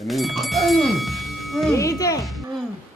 嗯嗯嗯嗯。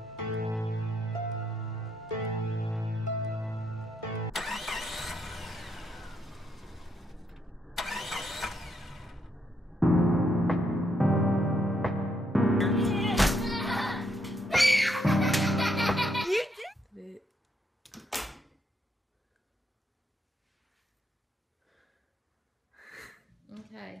Okay.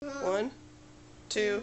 One, two,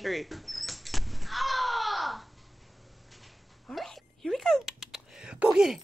three. Oh! All right, here we go. Go get it.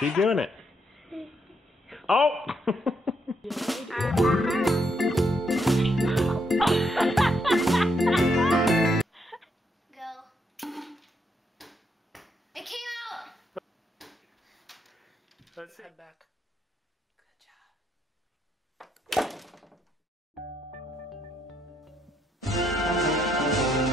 Keep doing it. Oh! Go. It came out. Let's Head back.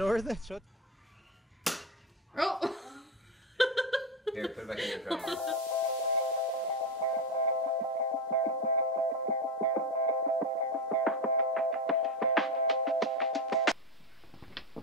Show her the show. Oh. Here, put it back in your truck.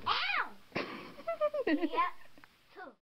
Ow! yep.